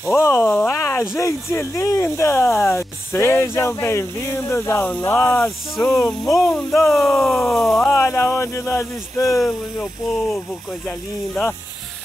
Olá, gente linda! Sejam bem-vindos ao nosso mundo! Olha onde nós estamos, meu povo, coisa linda!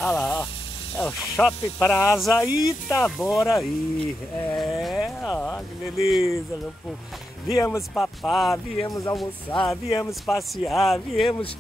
Olha lá, ó. é o Shopping Praza Itaboraí. É, ó, que beleza, meu povo! Viemos papar, viemos almoçar, viemos passear, viemos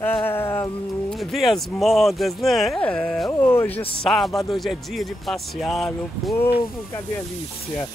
ah, ver as modas, né? É, hoje, sábado, hoje é dia de passear, meu povo, cadê a Alicia?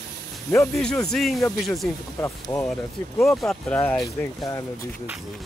Meu bijuzinho, meu bijuzinho ficou pra fora, ficou pra trás, vem cá, meu bijuzinho.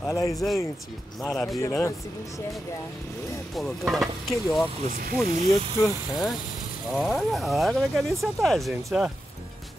Olha aí, gente, maravilha, né? Eu consigo enxergar. É, colocando aquele óculos bonito, né? Olha, olha como é que a Alicia tá, gente, ó.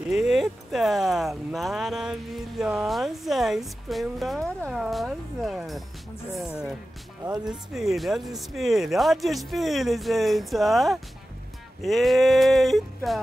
Eita, maravilhosa, esplendorosa. É, Olha o desfile, olha o desfile, olha o desfile, gente, ó. Eita!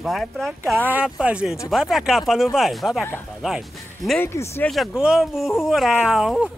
Vai pra capa, gente, vai pra capa, não vai? Vai pra capa, vai. Nem que seja Globo Rural.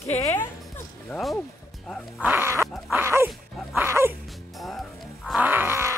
Quê? Não? Ai, ai, ai, ai.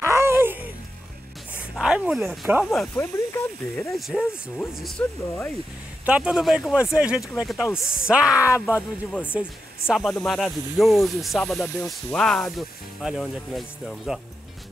Ai, mulher, calma, foi brincadeira, Jesus, isso dói. Tá tudo bem com vocês, gente? Como é que tá o sábado de vocês? Sábado maravilhoso, sábado abençoado. Olha onde é que nós estamos, ó.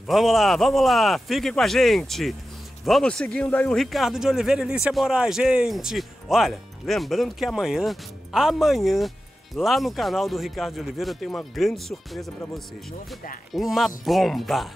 Vamos lá, vamos lá, fiquem com a gente. Vamos seguindo aí o Ricardo de Oliveira e Lícia Moraes, gente. Olha, lembrando que amanhã, amanhã, lá no canal do Ricardo de Oliveira, eu tenho uma grande surpresa para vocês. Novidade. Uma bomba.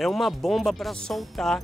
É uma bomba para soltar.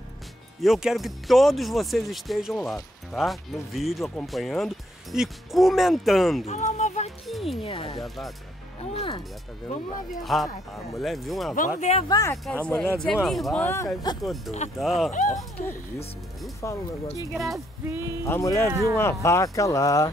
E eu quero que todos vocês estejam lá, tá? No vídeo acompanhando e comentando. Olha lá uma vaquinha. Cadê a vaca? Olha lá. Já tá Vamos lá ver a Rapaz, vaca. A mulher viu uma Vamos vaca. ver a vaca, A mulher viu é uma vaca e ficou doida. Ó, ó, que é isso, mano? Não fala um negócio. Que gracinha. A mulher viu uma vaca lá.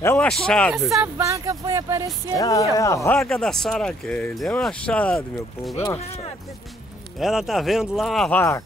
É um Como achado. que essa vaca foi aparecer É ali, a, é a vaca da Sara Kelly. É um achado, meu povo. É um achado. Ela tá vendo lá uma vaca.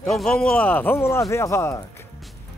Então a vamos lá, vamos lá ver a vaca.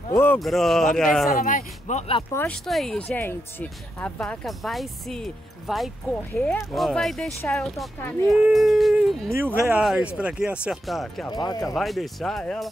Ô, Vamos ver se ela Glória! vai. Bom, aposto aí, gente. A vaca vai se. Vai correr ou Vai. vai deixar eu tocar nela? Ih, Mil Vamos reais para quem acertar, que a É. vaca vai deixar ela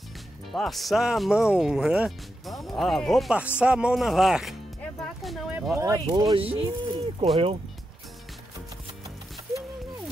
passar a mão, né? Vamos Ah, ver. vou passar a mão na vaca. É vaca não, é boi. é boi. Ih, correu.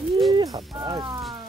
Ih, rapaz. Ah.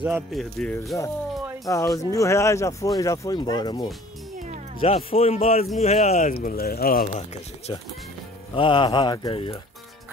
Já perderam, já. Oi, Ah, os mil reais já foi, já foi embora, amor. Já foi embora os mil reais, mulher. Olha a vaca, gente. Olha a vaca aí, ó.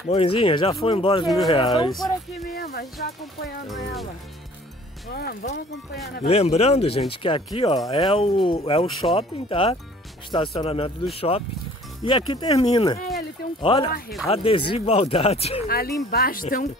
Mãezinha, já foi embora os mil Vamos reais. por aqui mesmo, a gente vai acompanhando ela. Vamos, vamos acompanhando ela. Lembrando, gente, que aqui, ó, é o, é o shopping, tá? Estacionamento do shopping. E aqui termina. É, tem um Olha córrego. a né? desigualdade. Ali embaixo tem um.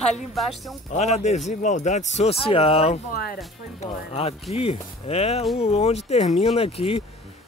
Ali embaixo tem um córrego. Olha a desigualdade social. foi embora, foi embora. Aqui é o onde termina aqui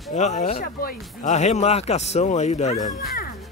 é- é Poxa, boizinho. a remarcação aí da. da-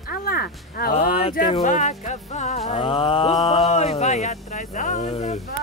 Ah lá, Ah, aonde tem a vaca vai, Ah. o boi vai atrás, aonde a vaca vai.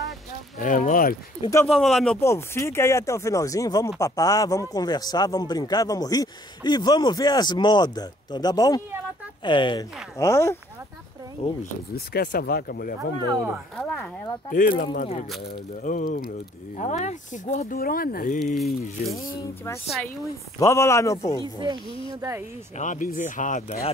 É mole. Então vamos lá, meu povo. Fica aí até o finalzinho. Vamos papar, vamos conversar, vamos brincar, vamos rir e vamos ver as modas. Então, tá bom? Ela tá É. Hã? Ela tá prenha. Ô, Jesus, esquece a vaca, mulher. Olha Vamos lá, ó, embora. olha lá, ela tá Pela prenha. madrugada. Oh, meu Deus. Olha lá, que gordurona. Ei, Jesus. Gente, vai sair uns Vamos lá, meu povo. bezerrinhos daí, gente. É uma bezerrada, é a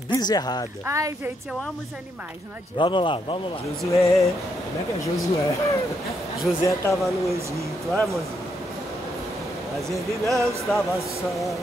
bezerrada. Ai, gente, eu amo os animais, não adianta. Vamos lá, vamos lá. Josué, como é que é Josué? José estava no Egito, ai, mozinho. Mas ele não estava só.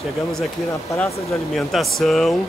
Chegamos aqui na praça de alimentação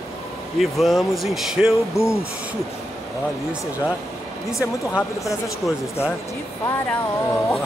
e vamos encher o bucho. Ó, Alice já. Alice é muito rápido para essas coisas, tá? De faraó.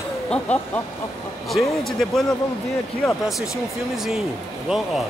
Gente, depois nós vamos vir aqui, ó, para assistir um filmezinho, tá bom? Ó,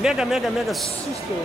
Mega, Mega, Mega System,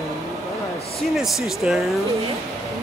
Cine System.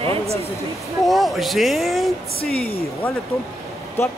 Vamos assistir. Oh, gente! Olha, Tom, Top...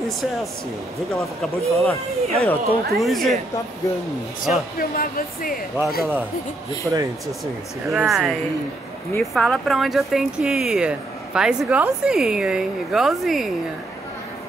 Isso é assim, viu que ela acabou de falar? Aí, ó, Tom Cruise e Top Gun. Deixa eu filmar você. guarda lá, de frente, assim, segura Vai. assim. Me fala pra onde eu tenho que ir. Faz igualzinho, hein? Igualzinho.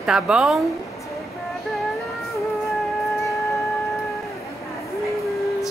Tá bom?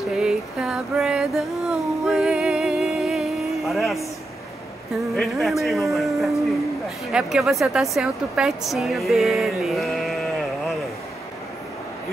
Take breath away. Parece? Vem de pertinho, mamãe. Pertinho. É porque você tá sem o tupetinho dele. É, olha.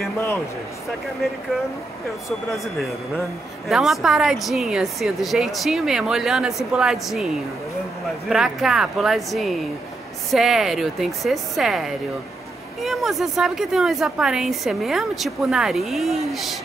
Irmão, gente, isso aqui é americano, eu sou brasileiro, né? É Dá uma aí. paradinha assim, do jeitinho mesmo, olhando assim pro ladinho. Tá vendo pro ladinho? Pra cá, pro ladinho. Sério, tem que ser sério. E você sabe que tem umas aparências mesmo, tipo o nariz.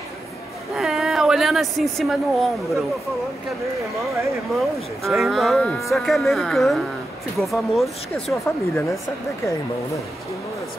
É, olhando assim em cima do Eu tô ombro. falando que é meu irmão, é irmão, gente, é Ah. irmão. Só que é americano, ficou famoso, esqueceu a família, né? Sabe como é que é irmão, né? Irmão é assim.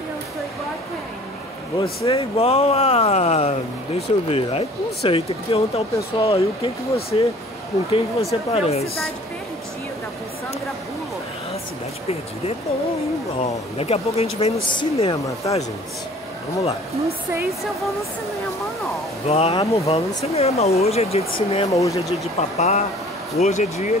Eu sou igual a quem? Você é igual a. Deixa eu ver. Aí não sei, tem que perguntar ao pessoal aí o que que você. Com quem que você parece. Cidade Perdida, com Sandra Bullock. Ah, Cidade Perdida é bom, hein? Ó, daqui a pouco a gente vem no cinema, tá, gente? Vamos lá. Não sei se eu vou no cinema, não. Vamos, vamos no cinema. Hoje é dia de cinema, hoje é dia de papá. Hoje é dia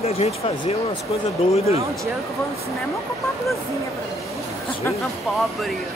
da gente fazer umas coisas doidas Não, o dia que eu vou no cinema, compro uma blusinha pra mim. Pobre.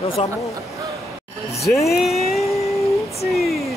Meus amor. Gente,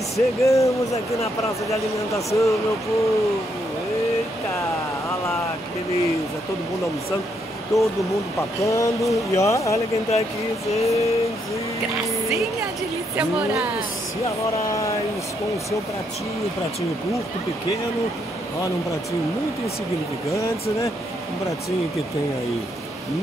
chegamos aqui na praça de alimentação, meu povo. Eita, olha lá, que beleza. Todo mundo almoçando, todo mundo papando. E ó, olha quem tá aqui, gente. Gracinha de Lícia Moraes. Lúcia Moraes, com o seu pratinho, pratinho curto, pequeno. Olha, um pratinho muito insignificante, né? Um pratinho que tem aí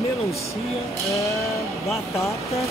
melancia, é, batata,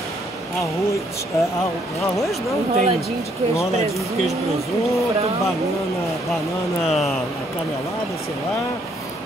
arroz. é, ar- arroz não, tem. Enroladinho de queijo enroladinho de queijo presunto, frango. banana, banana acanelada, sei lá.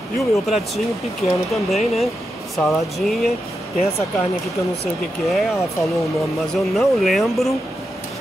E o meu pratinho pequeno também, né? Saladinha. Tem essa carne aqui que eu não sei o que, que é, ela falou o nome, mas eu não lembro,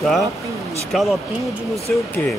tá? Escalopinho. Escalopinho de não sei o que.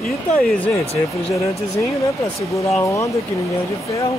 E tá aí, gente, refrigerantezinho, né? Pra segurar a onda, que ninguém é de ferro.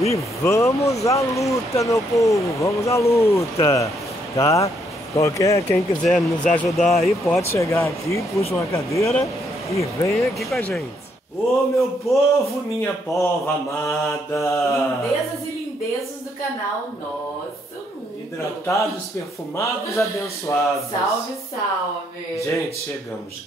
E vamos à luta, meu povo, vamos à luta, tá? Qualquer, quem quiser nos ajudar aí, pode chegar aqui, puxa uma cadeira e vem aqui com a gente. Ô meu povo, minha pova amada! Lindezas e lindezas do canal Nosso Mundo. Hidratados, perfumados, abençoados. Salve, salve. Gente, chegamos,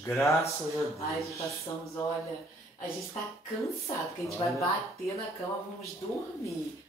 graças a Deus. Ai, já passamos, olha, a gente tá cansado, porque a gente vai bater na cama, vamos dormir.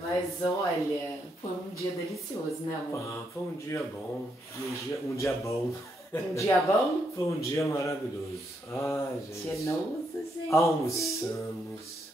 Mas olha, foi um dia delicioso, né, amor? Ah, foi um dia bom, um dia, um dia bom. Um dia bom? Foi um dia maravilhoso. Ai, gente. Genoso, gente. Almoçamos,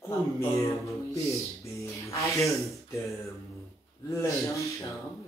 comemos, bebemos, Ai. jantamos, lanchamos. Jantamos.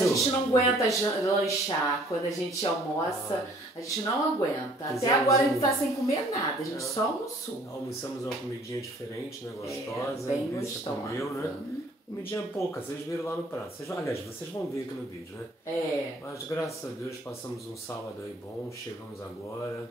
A gente não aguenta lanchar quando a gente almoça. A gente não aguenta. Até agora a gente um- tá sem comer nada. A gente só almoçou. Almoçamos uma comidinha diferente, né? Gostosa. É, bem gostosa. comeu, né? Comidinha pouca, vocês viram lá no prato. Vocês, aliás, vocês vão ver aqui no vídeo, né? É. Mas graças a Deus passamos um sábado aí bom, chegamos agora.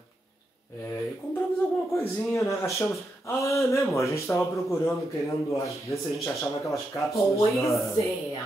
É, e compramos alguma coisinha, né? Achamos. Ah, né, amor? A gente estava procurando, querendo ver se a gente achava aquelas cápsulas. Pois da... é.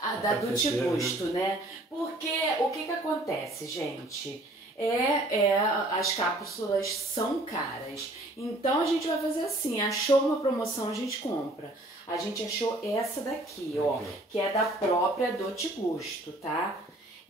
A da Dute cafeteira, né? Gusto, né? Porque o que que acontece, gente? É, é, as cápsulas são caras. Então a gente vai fazer assim: achou uma promoção, a gente compra. A gente achou essa daqui, ó, que é da própria Dote Gusto, tá?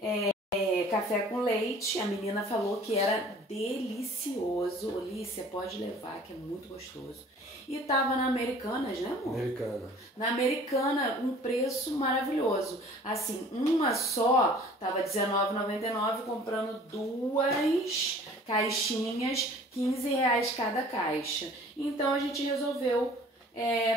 É, é, café com leite, a menina falou que era delicioso. Olícia, pode levar, que é muito gostoso. E tava na Americanas, né, amor? Americana. Na Americana, um preço maravilhoso. Assim, uma só tava R$19,99 comprando duas caixinhas, 15 reais cada caixa. Então a gente resolveu é,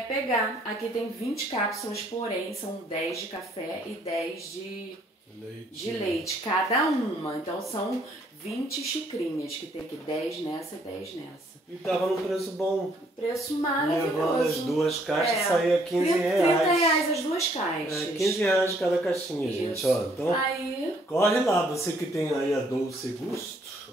pegar. Aqui tem 20 cápsulas, porém são 10 de café e 10 de, Leite. de leite, cada uma. Então são 20 xicrinhas, que tem aqui 10 nessa e 10 nessa. E tava num preço bom. Preço Levando as maravilhoso. duas caixas É, saía 15 30, reais. 30 reais as duas caixas. É, 15 reais cada caixinha, gente. Isso. Ó, então, Aí, corre lá, você que tem aí a Dolce Gusto.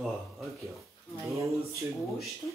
Ó, aqui, ó. aí é Doce de Gusto.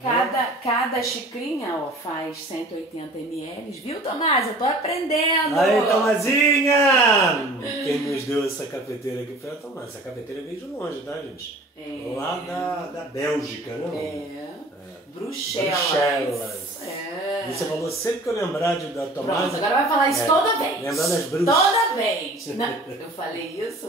Cada, cada xicrinha, ó, faz 180 ml. Viu, Tomás? Eu tô aprendendo. Aí, Tomazinha! Quem nos deu essa cafeteira aqui foi a Tomás. Essa cafeteira veio de longe, tá, gente? É. Lá da, da Bélgica, né? amor? É. Bruxelas. Bruxelas. É. Você falou sempre que eu lembrar de, da Tomás. Pronto, agora vai falar isso É. toda vez. Lembrando as bruxas. Toda vez. Não, eu falei isso,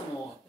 amor?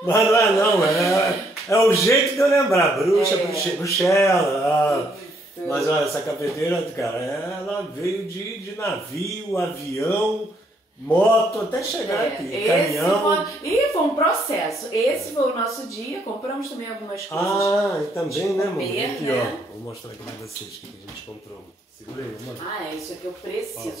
Mas não é não, é, é o jeito de eu lembrar. Bruxa, É. bruxe, Bruxela. ah, essa cafeteira, cara, ela veio de, de navio, avião, moto, até chegar É, aqui. Caminhão. foi- E foi um processo. Esse foi o nosso dia. Compramos também algumas coisas. Ah, e também, né, mano? comer, Aqui, né? ó. Vou mostrar aqui pra vocês o que a gente comprou. Segura aí, mano. Ah, é isso aqui eu preciso,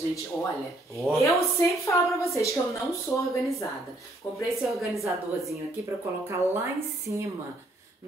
gente. Olha, Ó. eu sempre falo pra vocês que eu não sou organizada. Comprei esse organizadorzinho aqui pra colocar lá em cima,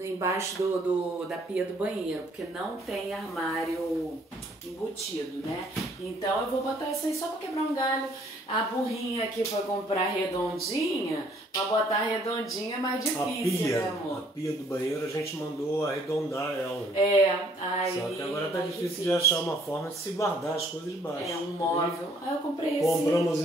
embaixo do, do- da pia do banheiro, porque não tem armário embutido, né? Então eu vou botar isso aí só pra quebrar um galho. A burrinha aqui foi comprar redondinha, pra botar redondinha é mais A difícil, pia, né, a amor? pia do banheiro a gente mandou arredondar ela. É, aí. Só que agora tá mais difícil de achar uma forma de se guardar as coisas debaixo. É um móvel. Aí eu comprei esse. Compramos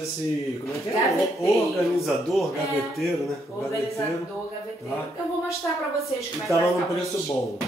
esse, como é que é? Gaveteiro. Organizador, É, gaveteiro, né? O gaveteiro. Organizador, gaveteiro. Tá. Eu vou mostrar pra vocês E como é num preço bom.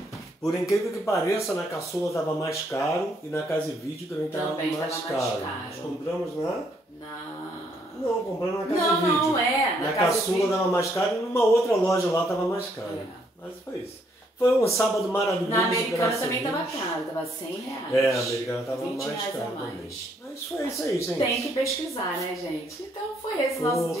Por incrível que pareça, na caçula tava mais caro e na casa e vídeo também tava Também mais, mais caro. Nós compramos na. Na... Não, compramos na casa Não, e vídeo. não, é, na Na, caçula Vídeo. tava mais caro e numa outra loja lá tava mais caro. É. Mas foi isso. Foi um sábado maravilhoso. Na americana também tava Deus. caro, tava 100 reais. É, a americana tava 20 mais caro mais. Mas foi isso aí, gente. Tem que pesquisar, né, gente? Então foi esse nosso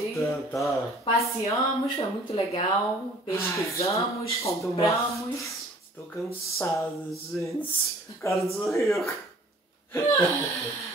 dia. Tá. Passeamos, foi muito legal. Pesquisamos, estou compramos. Estou cansado, gente. O cara.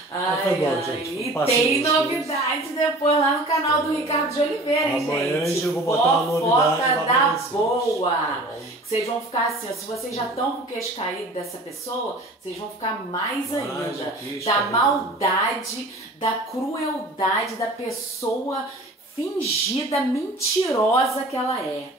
Ai, foi bom, ai. gente, foi um E tem gostoso. novidades depois lá no canal do Ricardo de Oliveira, hein, Amanhã gente. eu vou botar uma novidade Fofoca da boa. Vocês vão ficar assim, ó, se vocês já estão com o queixo caído dessa pessoa, vocês vão ficar mais Mais ainda. Da caído. maldade, da crueldade da pessoa fingida, mentirosa que ela é.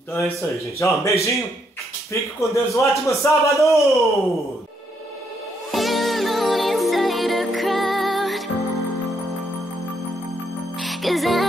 Então é isso aí, gente. Ó, um beijinho. Fique com Deus. Um ótimo sábado! Cause I